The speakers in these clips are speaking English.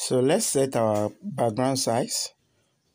So let's set our background size.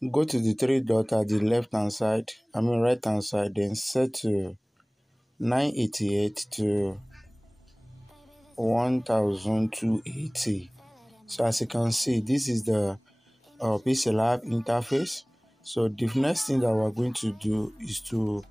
Go to the three dot at the left hand side, I mean right hand side, then set to 988 to 1280. So as you can see, this is the uh, Pixellab interface. So the next thing that we're going to do is to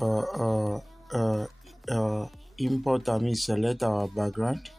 uh, uh, uh, uh, import, I mean select our background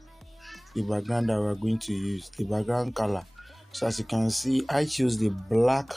the background that we're going to use, the background color. So as you can see, I choose the black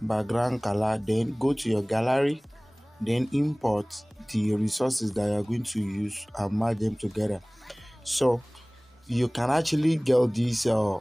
background color, then go to your gallery, then import the resources that you're going to use and merge them together. So you can actually get these uh,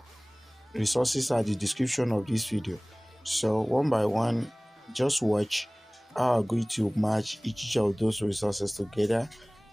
resources at the description of this video. So one by one, just watch how I'm going to match each of those resources together.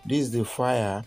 This is the fire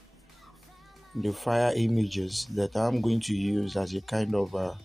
the fire images that I'm going to use as a kind of a,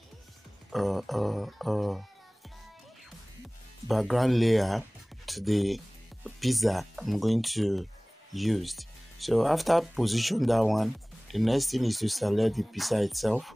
a, a, a background layer to the pizza I'm going to use. So after position that one, the next thing is to select the pizza itself.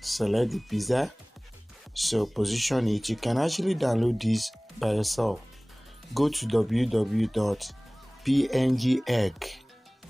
Select the pizza. So position it. You can actually download this by yourself. Go to www.pngegg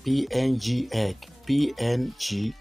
pngegg pngegg.com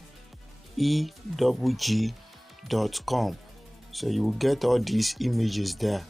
so you will get all these images there.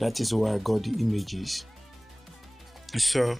That is where i got the images. So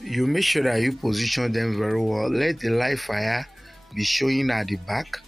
you make sure that you position them very well. Let the live fire be showing at the back.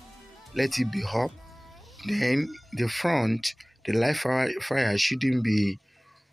Let it be up. Then the front the live fire, fire shouldn't be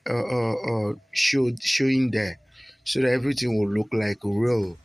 uh, uh, uh, showing there so that everything will look like real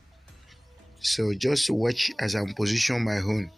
so just watch as I'm position my own.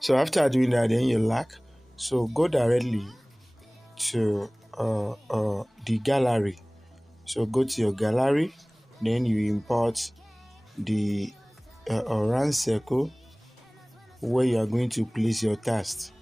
So after doing that, then you lock. So go directly to uh, uh, the gallery. So go to your gallery, then you import the uh, round circle where you are going to place your task.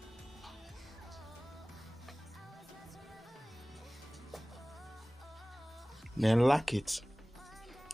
Then lock it.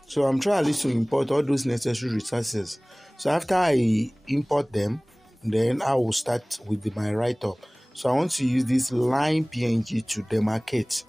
So I'm trying at least to import all those necessary resources. So after I import them, then I will start with my write-up. So I want to use this line PNG to demarcate,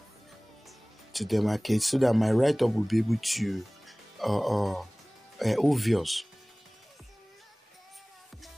to demarcate, so that my write-up will be able to uh, uh, uh, obvious.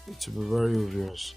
It will be very obvious.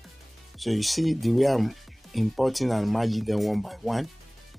So you see the way I'm importing and merging them one by one.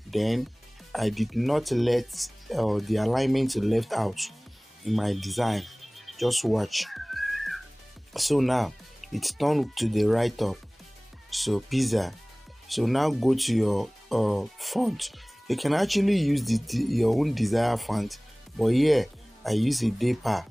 Then I did not let uh, the alignment left out in my design. Just watch. So now it's turned to the right up. So pizza so now go to your uh, font. You can actually use the, your own desired font but here i use a depa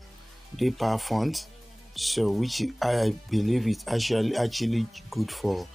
depa font. So which i believe is actually actually good for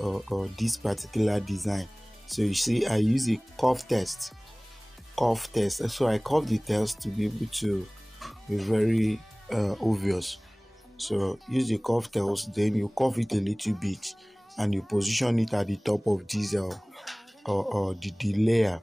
uh, uh, this particular design so you see i use a curve text curve test. So I curve the test to be able to be very uh, obvious. So use the curve test, then you curve it a little bit and you position it at the top of this uh, or, or the, the layer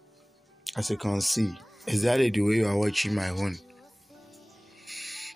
as you can see exactly the way you are watching my own.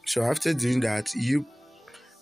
So after doing that, you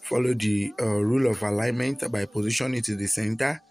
follow the uh, rule of alignment by positioning it to the center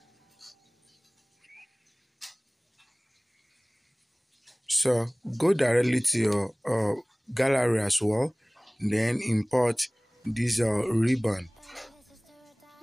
So go directly to your uh, gallery as well, then import this uh, ribbon.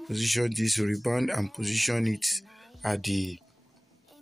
Position this ribbon and position it at the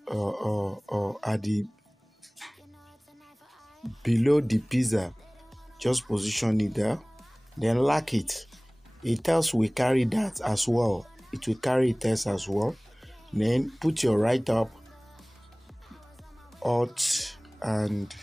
uh, uh, uh, at the below the pizza. Just position it there, then lock it. It else will carry that as well. It will carry test as well. Then put your right up, alt and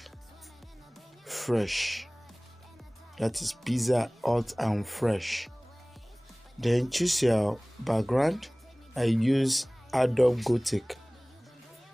fresh. That is pizza hot and fresh. Then choose your background. I use adobe gothic.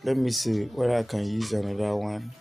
Let me see whether i can use another one.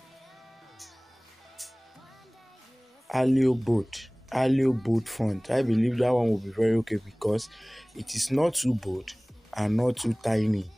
Aleo bold aleo bold font. I believe that one will be very okay because it is not too bold and not too tiny.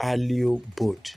Aleo bold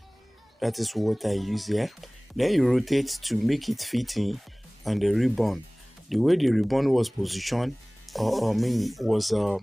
that is what i use here then you rotate to make it fit in and the ribbon. The way the ribbon was positioned, or, I mean, was uh,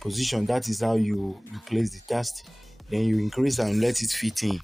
positioned, that is how you, you place the test. Then you increase and let it fit in.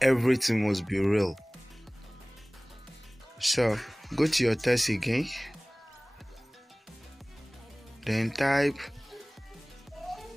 Everything must be real. So go to your test again. Then type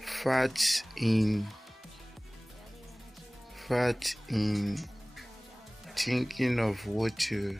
fat in fat in thinking of what to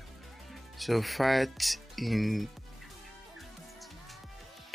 so fight in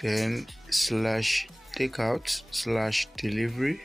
then slash takeout slash delivery.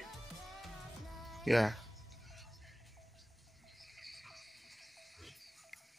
Yeah.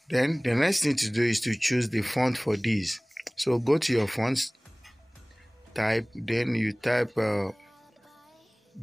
Then the next thing to do is to choose the font for this. So go to your fonts type then you type uh,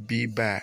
biba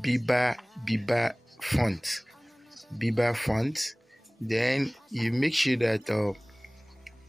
biba biba font biba font. Then you make sure that uh,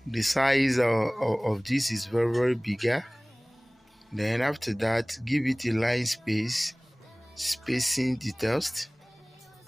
the size of, of this is very very bigger. Then after that give it a line space spacing the details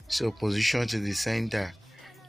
so position to the center.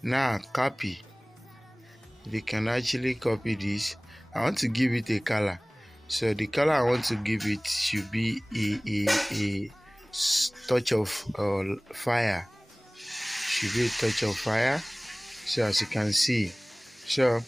Now copy. We can actually copy this. I want to give it a color. So the color i want to give it should be a a, a touch of uh, fire should be a touch of fire so as you can see. So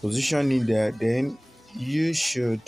position it there then you should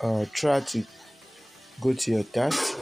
uh, try to go to your task.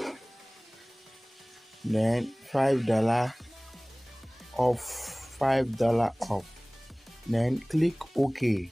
Then five dollar off five dollar off then click ok.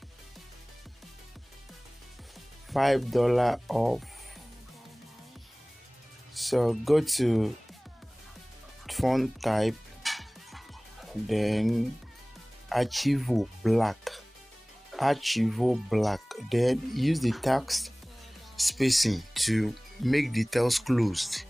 Five dollar off. So go to font type then archivo black. Archivo black. Then use the text spacing to make details closed.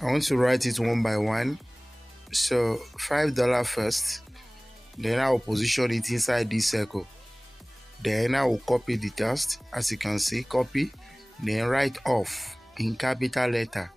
I want to write it one by one. So five dollar first then I will position it inside this circle. Then I will copy the text. As you can see copy then write off in capital letter.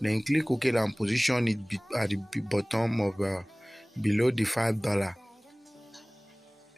Then click ok and position it at the bottom of uh, below the five dollar.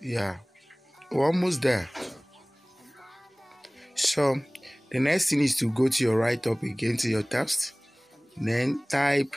Yeah. We're almost there. So the next thing is to go to your write up again to your text. Then type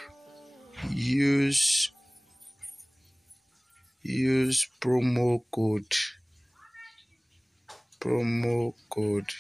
use use promo code. Promo code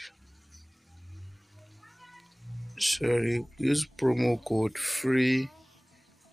sorry use promo code free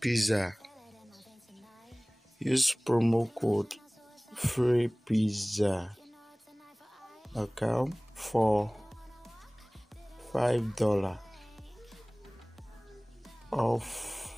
pizza. Use promo code free pizza. Account for five dollar off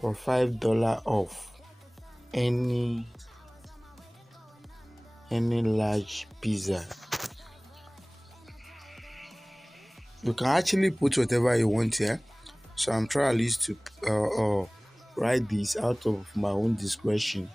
for five dollar off any any large pizza you can actually put whatever you want here. So i'm trying at least to uh, uh, write this out of my own discretion.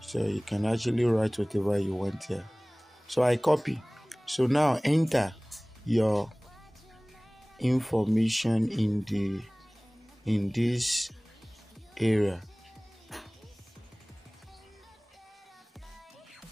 So you can actually write whatever you want here. So i copy. So now enter your information in the in this area.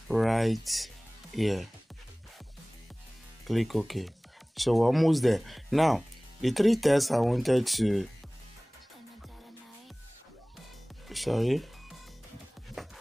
Right here. Click ok so we're almost there. Now the three tests i wanted to sorry.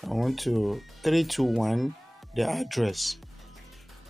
I want to 321 the address.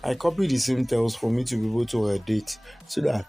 I copy the same tells for me to be able to edit so that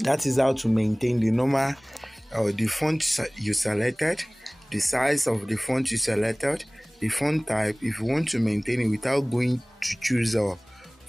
that is how to maintain the normal uh, the font you selected the size of the font you selected the font type if you want to maintain it without going to choose a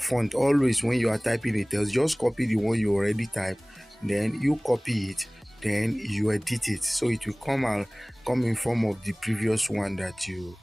font always when you are typing it tells just copy the one you already type then you copy it then you edit it so it will come out come in form of the previous one that you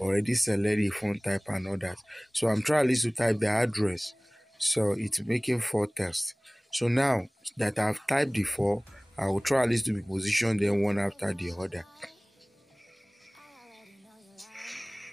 already select the font type and all that so i'm trying at least to type the address so it's making four tests so now that I've typed the four, I will try at least to be positioned them one after the other.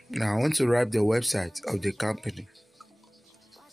Now I want to write the website of the company.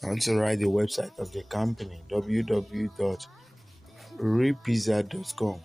I to write the website of the company www.repizza.com.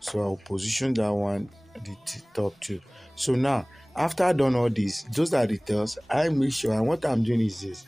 so i'll position that one the top two. So now after i've done all this those are the tails i make sure and what i'm doing is this.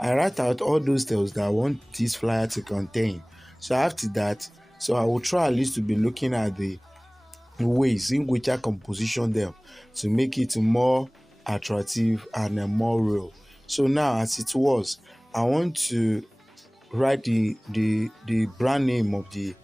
I write out all those tails that i want this flyer to contain. So after that so i will try at least to be looking at the ways in which i can position them to make it more attractive and more real so now as it was i want to write the the the brand name of the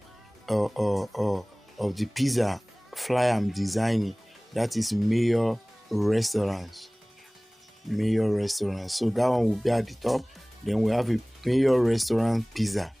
uh, uh, uh, of the pizza flyer I'm designing. That is Mayor Restaurants. Mayor Restaurants. So that one will be at the top. Then we have a Mayor Restaurant Pizza,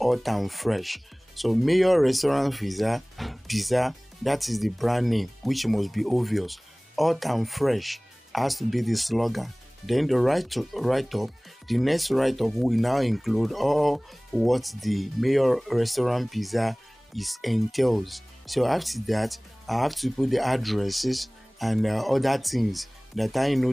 hot and fresh. So Mayor Restaurant Pizza, Pizza. That is the brand name, which must be obvious. Hot and fresh has to be the slogan. Then the right to, right up the next write-up will now include all what the Mayor Restaurant Pizza is entails. So after that, I have to put the addresses and uh, other things that I know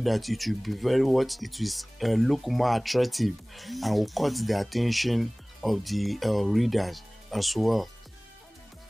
that it will be very what it will uh, look more attractive and will cut the attention of the uh, readers as well.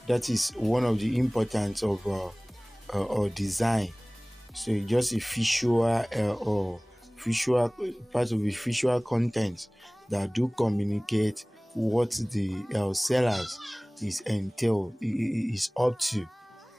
That is one of the importance of uh, uh, design. So just a visual uh, or visual part of the visual content that do communicate what the uh, sellers is entail is up to.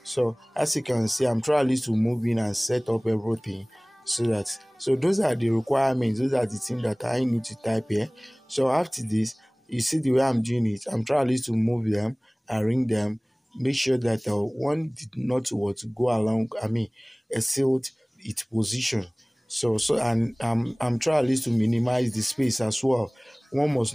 So as you can see i'm trying to move in and set up everything so that so those are the requirements those are the things that i need to type here. So after this you see the way i'm doing it i'm trying to move them arrange them make sure that uh, one did not to go along i mean exceed its position so so and I'm I'm trying at least to minimize the space as well. One must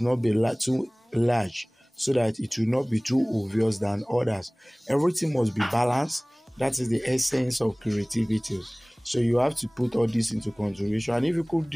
not be la- too large so that it will not be too obvious than others. Everything must be balanced. That is the essence of creativity. So you have to put all this into consideration. And if you could,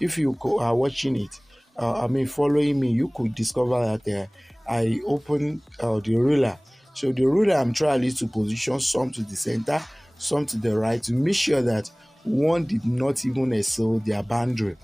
if you are watching it, uh, I mean following me, you could discover that uh, I open uh, the ruler. So the ruler I'm trying to position some to the center, some to the right to make sure that one did not even excel their boundary.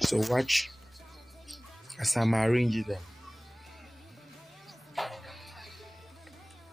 So watch as I'm arranging them.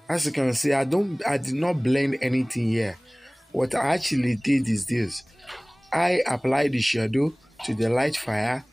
As you can see, I don't I did not blend anything here. What I actually did is this. I applied the shadow to the light fire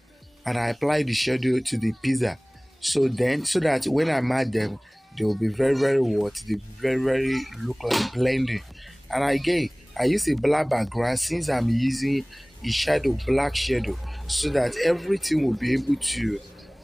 and I applied the shadow to the pizza. So then so that when I match them, they will be very, very what? They will be very, very look like blending. And I again, I use a black background since I'm using a shadow, black shadow, so that everything will be able to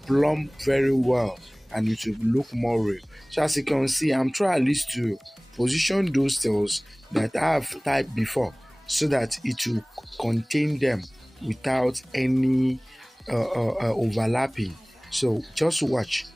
plumb very well and it will look more real. So as you can see, I'm trying at least to position those cells that I have typed before so that it will contain them without any uh, uh, uh, overlapping. So just watch,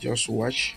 just watch.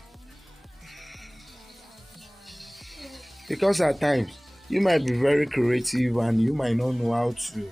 Because at times you might be very creative and you might not know how to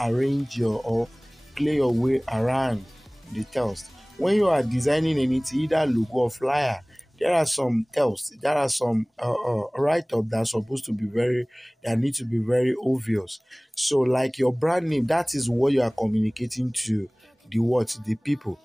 arrange your or play your way around the text. When you are designing anything, either logo or flyer, there are some text, there are some uh, uh, write up that are supposed to be very, that need to be very obvious. So, like your brand name, that is what you are communicating to the what the people.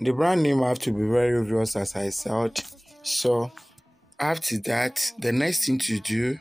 The brand name have to be very obvious as I said. So after that, the next thing to do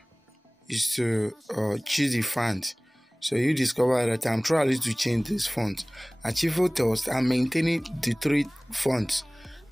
is to uh, choose the font. So you discover that I'm trying to change this font. Archival Text, I'm maintaining the three fonts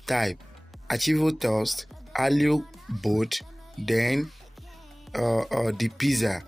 type. Archival Text, Arial Bold, then uh, uh, the pizza,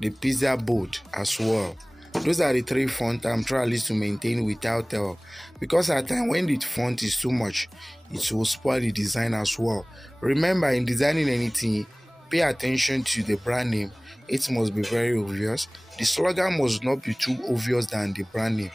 the pizza board as well. Those are the three fonts I'm trying to maintain without uh, because at time when the font is too much, it will spoil the design as well. Remember, in designing anything, pay attention to the brand name. It must be very obvious. The slogan must not be too obvious than the brand name.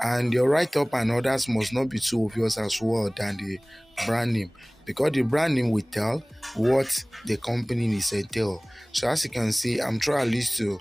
And your write up and others must not be too obvious as well than the brand name because the brand name will tell what the company is entail. So as you can see, I'm trying at least to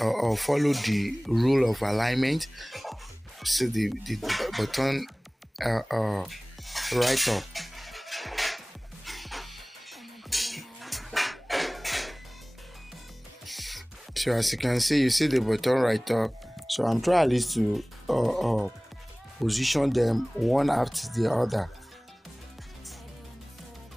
uh, uh, follow the rule of alignment. So the, the button uh, uh, right up. So as you can see you see the button right up. So i'm trying at least to uh, uh, position them one after the other.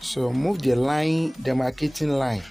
So move the line demarcating line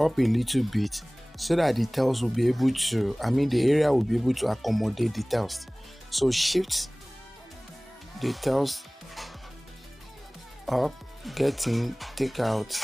up a little bit so that the tiles will be able to i mean the area will be able to accommodate the tiles. So shift the tiles up getting take out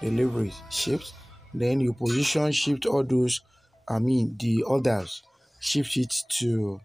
delivery shift. Then you position shift all those i mean the others. Shift it to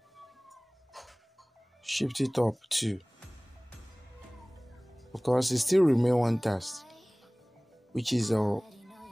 shift it up to because it still remain one task which is uh,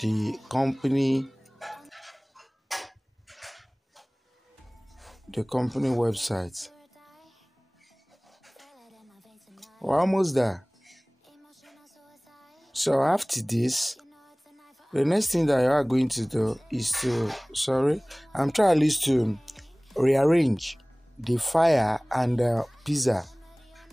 the company the company website. We're almost there. So after this the next thing that you are going to do is to sorry i'm trying at least to rearrange the fire and the pizza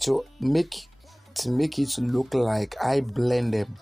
to make to make it look like i blend them.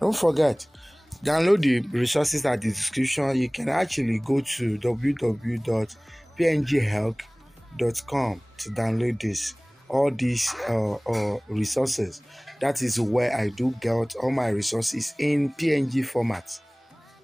Don't forget download the resources at the description. You can actually go to www.pnghelp.com to download this all these uh, uh, resources. That is where i do get all my resources in png format.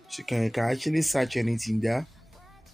So you can, you can actually search anything there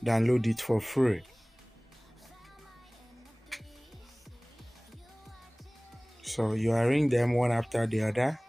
download it for free. So you are arrange them one after the other.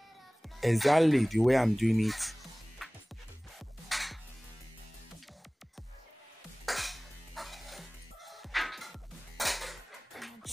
Exactly the way i'm doing it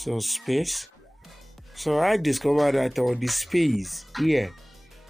so space. So i discovered that all the space here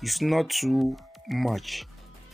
is not too much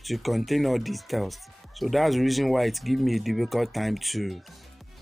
to contain all these tiles so that's the reason why it gives me a difficult time to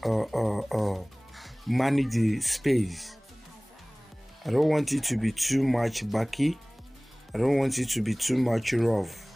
uh, uh, uh, manage the space. I don't want it to be too much backy i don't want it to be too much rough.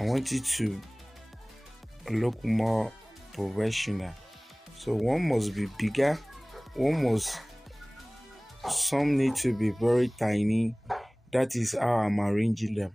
I want it to look more professional. So one must be bigger must some need to be very tiny. That is how i'm arranging them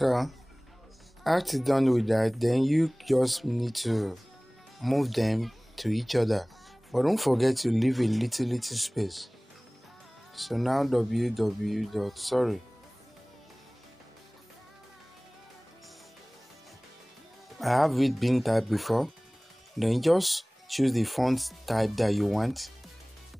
so after done with that then you just need to move them to each other. But don't forget to leave a little little space. So now www dot sorry. I have it been typed before. Then just choose the font type that you want.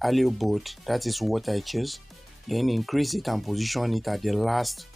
Arial bold that is what i choose. Then increase it and position it at the last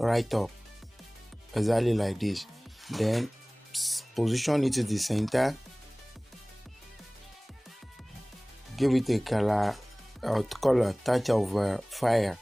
right up exactly like this. Then position it to the center. Give it a color uh, color touch of uh, fire.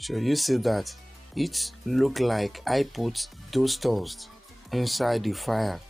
So you see that it look like i put those toast inside the fire.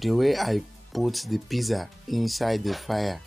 The way i put the pizza inside the fire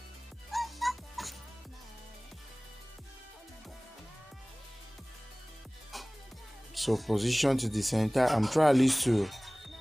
so position to the center. I'm trying at least to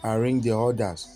arrange the orders.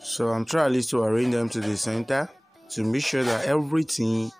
So i'm trying at least to arrange them to the center to make sure that everything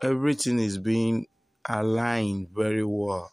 everything is being aligned very well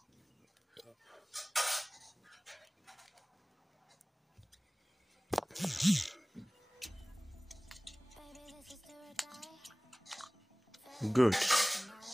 Good.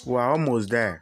We're almost there.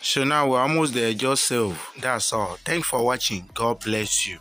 So now we're almost there. Just save. That's all. Thanks for watching. God bless you.